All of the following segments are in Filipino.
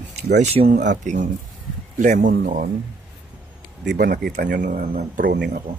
Guys, yung aking lemon noon, di ba nakita nyo na nag-proning ako?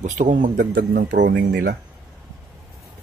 Gusto kong magdagdag ng proning nila.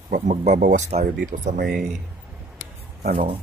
Ba- Magbabawas tayo dito sa may, ano,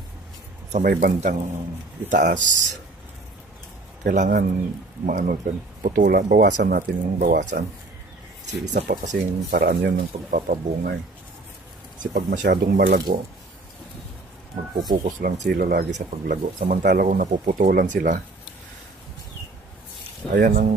sa may bandang itaas. Kailangan, maano, putula, bawasan natin yung bawasan. Kasi isa pa kasing paraan yun ng pagpapabunga eh. Kasi pag masyadong malago, magpupokus lang sila lagi sa paglago. Samantala kung napuputulan sila, ayan ang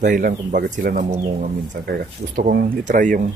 dahilan kung bakit sila namumunga minsan. Kaya gusto kong itry yung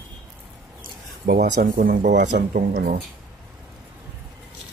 bawasan ko ng bawasan tong ano,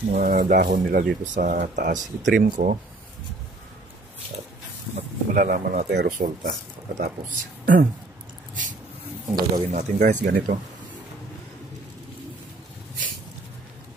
mga dahon nila dito sa taas. I-trim ko. At malalaman natin yung resulta pagkatapos. ang gagawin natin guys, ganito.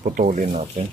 Putulin natin.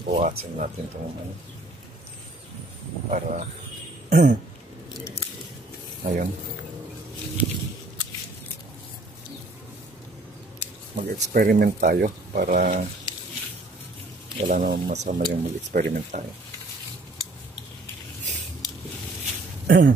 Buwasin natin itong ano. Para ayun. Mag-experiment tayo para wala namang masama yung mag-experiment tayo.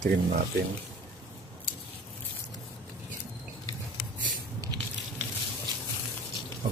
Trim natin.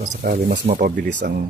Baka sakali mas mapabilis ang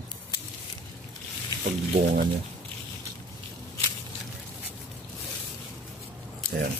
pagbunga niya. Ayan.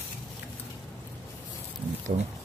Ito.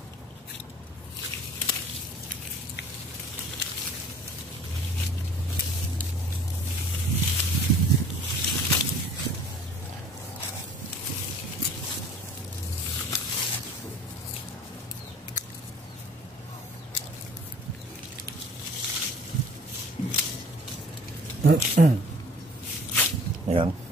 Ayan.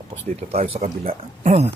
Tapos dito tayo sa kabila. Ayan.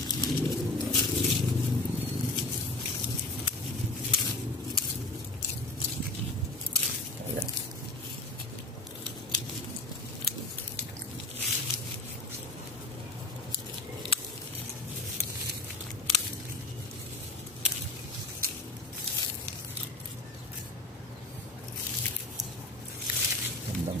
Gandang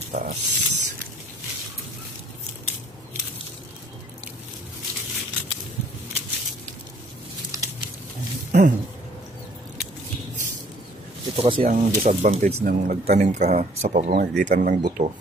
Ito kasi ang disadvantage ng nagtanim ka sa pamamagitan ng buto.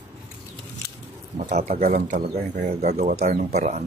Matatagalan talaga eh, kaya gagawa tayo ng paraan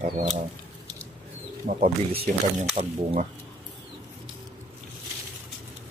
para mapabilis yung kanyang pagbunga.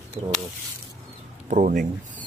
Pero pruning.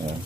Ayan.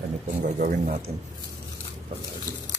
Ganito ang gagawin natin. Palagi.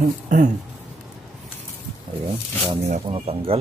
Ayan. Marami na akong natanggal.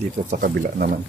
Dito sa kabila naman.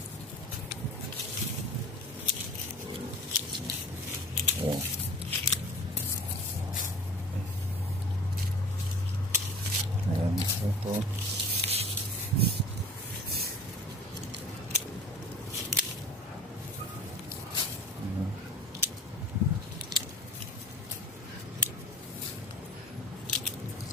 Ayan. Ayan,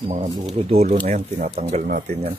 mga dulo-dulo na yan, tinatanggal natin yan.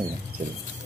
Ayan, sila.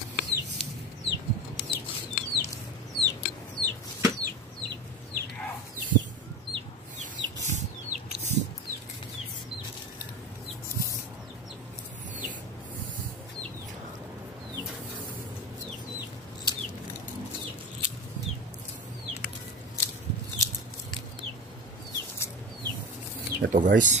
Ito guys.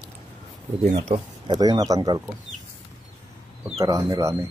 Pwede na to. Ito yung natanggal ko. Pagkarami-rami.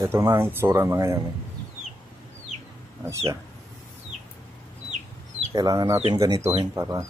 Ito na ang itsura na ngayon. Eh. Asya. Kailangan natin ganituhin para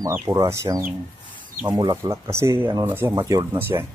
maapura siyang mamulaklak. Kasi ano na siya, matured na siya. eh.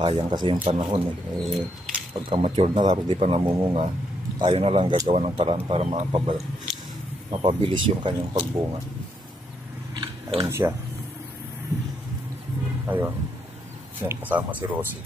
sayang kasi yung panahon eh. eh pagka mature na tapos di pa namumunga tayo na lang gagawa ng paraan para mapabilis yung kanyang pagbunga. Ayun siya. Ayun. Yan kasama si Rosie.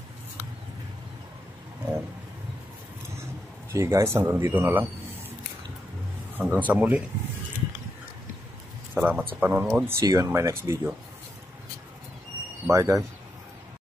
Ayun sige guys hanggang dito na lang. Hanggang sa muli. Salamat sa panonood. See you in my next video. Bye guys